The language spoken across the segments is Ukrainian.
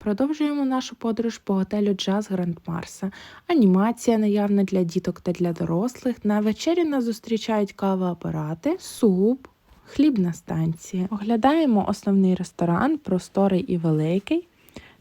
Продовжуємо нашу подорож по готелю Джаз Гранд Марса. Анімація наявна для діток та для дорослих. На вечері нас зустрічають кавоапарати, суп, хлібна станція. Оглядаємо основний ресторан, просторий і великий,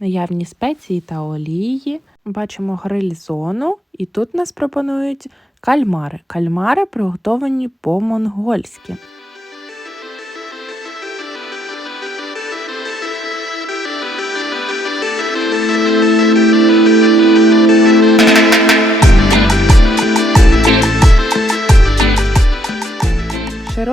наявні спеції та олії. Бачимо гриль-зону, і тут нас пропонують кальмари. Кальмари приготовані по-монгольськи.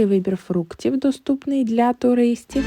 Широкий вибір фруктів доступний для туристів.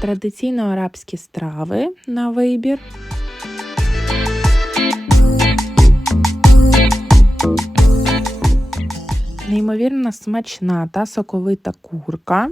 Традиційно арабські страви на вибір. Неймовірно смачна та соковита курка.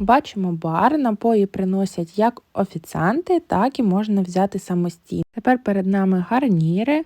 Бачимо бар, напої приносять як офіціанти, так і можна взяти самостійно. Тепер перед нами гарніри.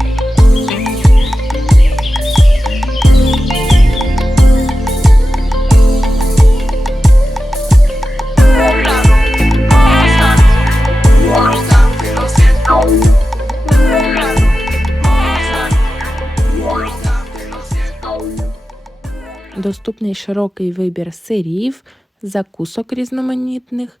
Доступний широкий вибір сирів, закусок різноманітних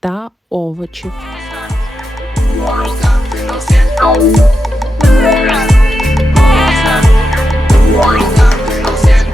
та овочів.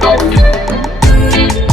Широкий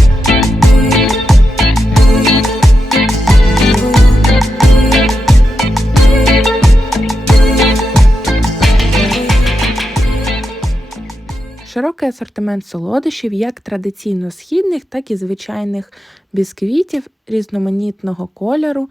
асортимент солодощів як традиційно східних, так і звичайних бісквітів різноманітного кольору,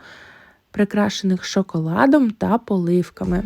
прикрашених шоколадом та поливками.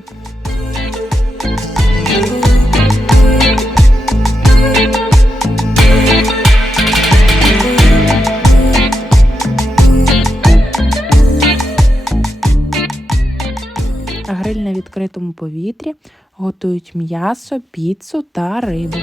Гриль на відкритому повітрі готують м'ясо, піцу та рибу.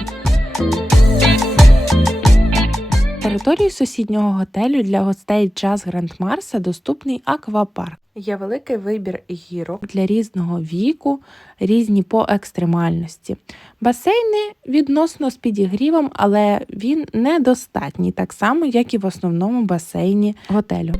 Території сусіднього готелю для гостей Джаз Гранд Марса доступний аквапарк. Є великий вибір гірок для різного віку, різні по екстремальності. Басейни відносно з підігрівом, але він недостатній, так само, як і в основному басейні готелю.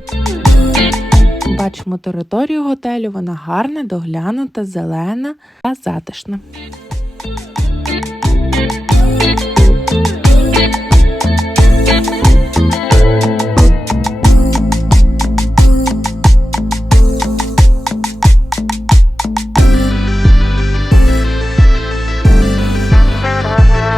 Бачимо територію готелю, вона гарна, доглянута, зелена та затишна.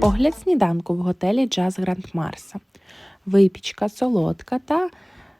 Огляд сніданку в готелі Джаз Гранд Марса. Випічка солодка та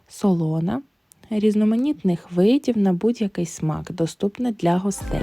солона різноманітних видів на будь-який смак, доступна для гостей.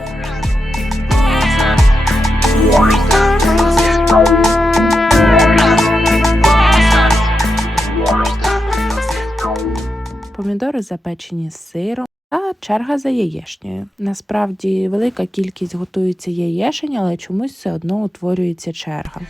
Помідори запечені з сиром та черга за яєшнею. Насправді велика кількість готується яєшень, але чомусь все одно утворюється черга.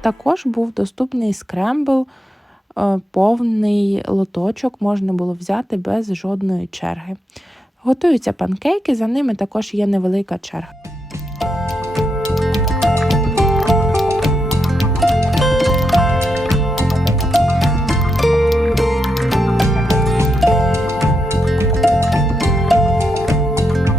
Також був доступний скрембл, повний лоточок можна було взяти без жодної черги. Готуються панкейки, за ними також є невелика черга.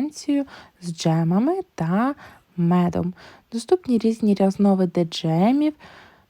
Ескенцією з джемами та медом. Доступні різні різновиди джемів.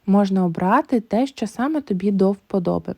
Можна обрати те, що саме тобі до вподоби.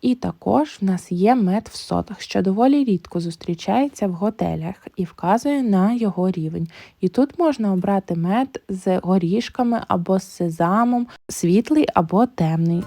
І також в нас є мед в сотах, що доволі рідко зустрічається в готелях і вказує на його рівень. І тут можна обрати мед з горішками або з сезамом, світлий або темний.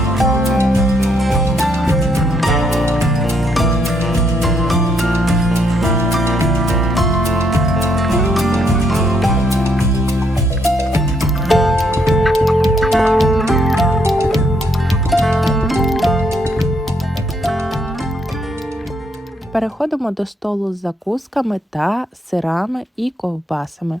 Переходимо до столу з закусками та сирами і ковбасами.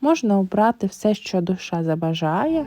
Можна обрати все, що душа забажає.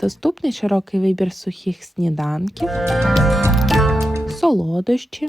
Доступний широкий вибір сухих сніданків, солодощі.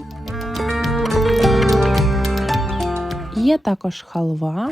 Є також халва.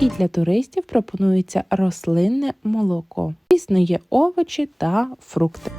І для туристів пропонується рослинне молоко. Звісно, є овочі та фрукти.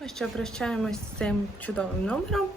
Ну що, прощаємось з цим чудовим номером.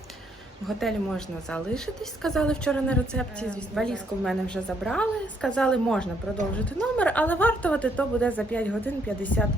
В готелі можна залишитись, сказали вчора на рецепції. Звісно, валізку в мене вже забрали. Сказали, можна продовжити номер, але вартувати то буде за 5 годин 50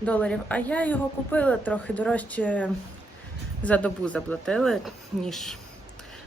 доларів. А я його купила трохи дорожче за добу заплатили, ніж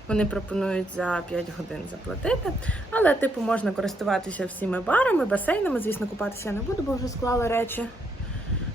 вони пропонують за 5 годин заплатити. Але, типу, можна користуватися всіми барами, басейнами. Звісно, купатися я не буду, бо вже склала речі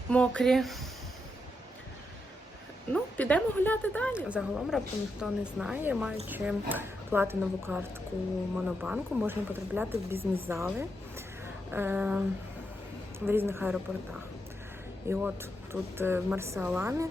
мокрі. Підемо гуляти далі. Загалом раптом ніхто не знає, маючи платинову картку Монобанку, можна потрапляти в бізнес-зали е, в різних аеропортах. І от тут е, в Марсаламі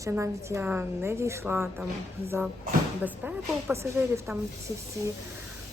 ще навіть я не дійшла там за безпеку пасажирів, там ці всі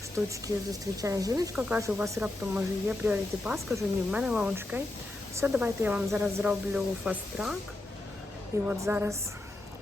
штучки зустрічає жіночка, каже, у вас раптом може є пріоріті пас, кажу, ні, в мене лаунжкей. Все, давайте я вам зараз зроблю фаст-трак. І от зараз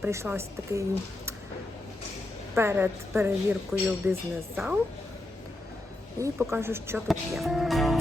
прийшла такий перед перевіркою бізнес-зал і покажу, що тут є.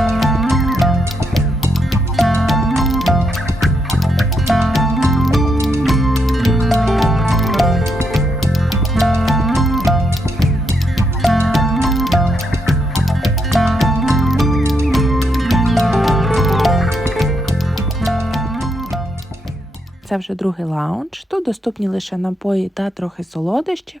Це вже другий лаунж. Тут доступні лише напої та трохи солодощів.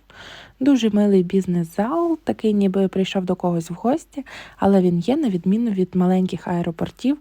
Дуже милий бізнес-зал, такий ніби прийшов до когось в гості, але він є на відміну від маленьких аеропортів,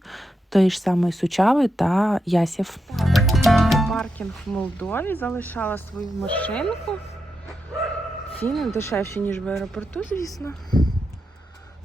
тої ж самої Сучави та Ясів. Паркінг в Молдові залишала свою машинку. Ціни дешевші, ніж в аеропорту, звісно.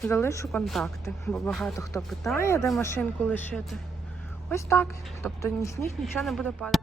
Залишу контакти, бо багато хто питає, де машинку лишити. Ось так. Тобто ні сніг, нічого не буде падати.